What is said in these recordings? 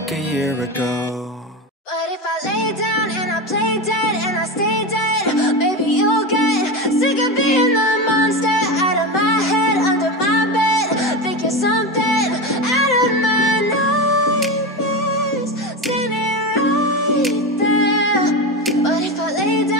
back a year ago But if I lay down and I play dead and I stay dead, maybe you'll get sick of being the monster out of my head, under my bed. Think you're something out of my nightmares, standing right there. But if I lay down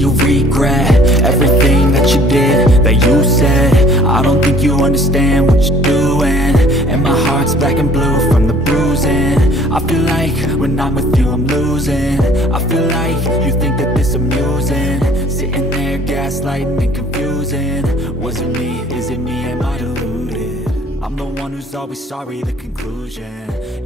you regret everything that you did, that you said? I don't think you understand what you're doing. And my heart's black and blue from the bruising. I feel like when I'm with you I'm losing. I feel like you think that this amusing. Sitting there gaslighting and confusing. Was it me, is it me, am I deluded? I'm the one who's always sorry, the conclusion.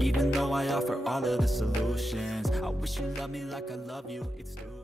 Even though I offer all of the solutions. I wish you loved me like I love you, it's stupid